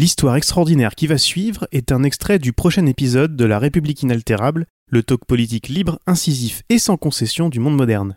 L'histoire extraordinaire qui va suivre est un extrait du prochain épisode de La République inaltérable, le talk politique libre, incisif et sans concession du monde moderne.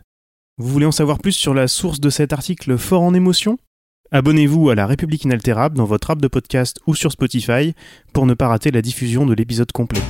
Vous voulez en savoir plus sur la source de cet article fort en émotion? Abonnez-vous à La République inaltérable dans votre app de podcast ou sur Spotify pour ne pas rater la diffusion de l'épisode complet.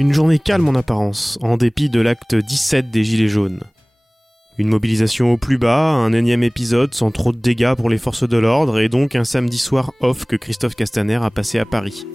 Une journée calme en apparence, en dépit de l'acte 17 des Gilets jaunes. Une mobilisation au plus bas, un énième épisode sans trop de dégâts pour les forces de l'ordre et donc un samedi soir off que Christophe Castaner a passé à Paris.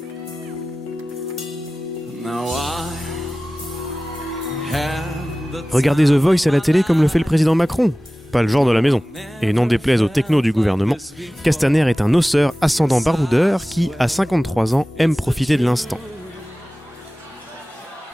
Regardez The Voice à la télé comme le fait le président Macron, pas le genre de la maison. Et n'en déplaise aux techno du gouvernement, Castaner est un osseur ascendant baroudeur qui, à 53 ans, aime profiter de l'instant.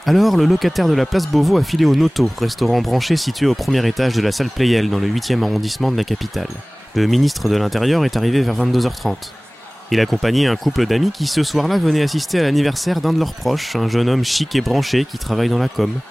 Alors, le locataire de la place Beauvau a filé au Noto, restaurant branché situé au premier étage de la salle Playel dans le 8e arrondissement de la capitale. Le ministre de l'Intérieur est arrivé vers 22h30. Il accompagnait un couple d'amis qui ce soir-là venait assister à l'anniversaire d'un de leurs proches, un jeune homme chic et branché qui travaille dans la com.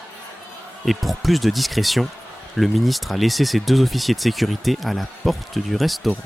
Et pour plus de discrétion, le ministre a laissé ses deux officiers de sécurité à la porte du restaurant.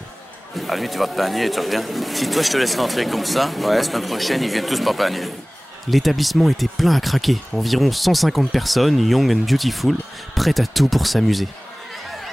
À la tu vas te panier et tu reviens. Si toi, je te laisse rentrer comme ça, la semaine prochaine, ils viennent tous par panier. L'établissement était plein à craquer, environ 150 personnes, young and beautiful, prêtes à tout pour s'amuser.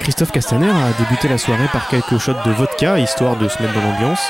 Christophe Castaner a débuté la soirée par quelques shots de vodka, histoire de se mettre dans l'ambiance.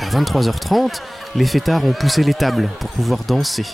Vers 23h30, les fêtards ont poussé les tables pour pouvoir danser.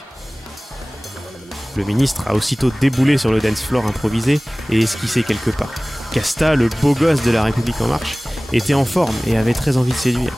Le ministre a aussitôt déboulé sur le dance floor improvisé et esquissé quelques pas. Casta, le beau gosse de la République en marche, était en forme et avait très envie de séduire.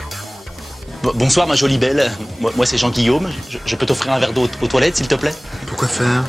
Bonsoir ma jolie belle, moi, c'est Jean-Guillaume, je, peux t'offrir un verre d'eau aux toilettes s'il te plaît? Pourquoi faire?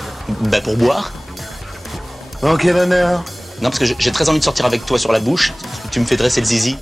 Bah pour boire. En quel honneur Non parce que j'ai très envie de sortir avec toi sur la bouche, tu me fais dresser le zizi.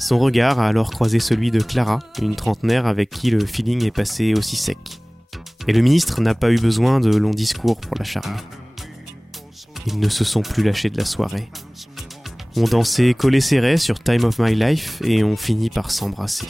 Son regard a alors croisé celui de Clara, une trentenaire avec qui le feeling est passé aussi sec. Et le ministre n'a pas eu besoin de longs discours pour la charmer. Ils ne se sont plus lâchés de la soirée. On dansait collé serré sur Time of My Life et on finit par s'embrasser.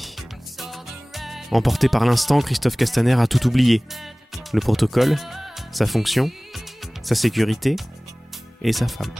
Emporté par l'instant, Christophe Castaner a tout oublié. Le protocole, sa fonction, sa sécurité et sa femme.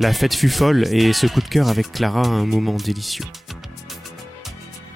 La fête fut folle et ce coup de cœur avec Clara un moment délicieux.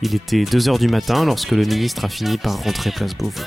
Il était 2h du matin lorsque le ministre a fini par rentrer place Beauvau.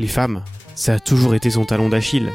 Les femmes, ça a toujours été son talon d'Achille,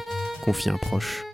confie un proche.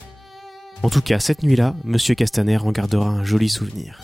En tout cas, cette nuit-là, Monsieur Castaner en gardera un joli souvenir.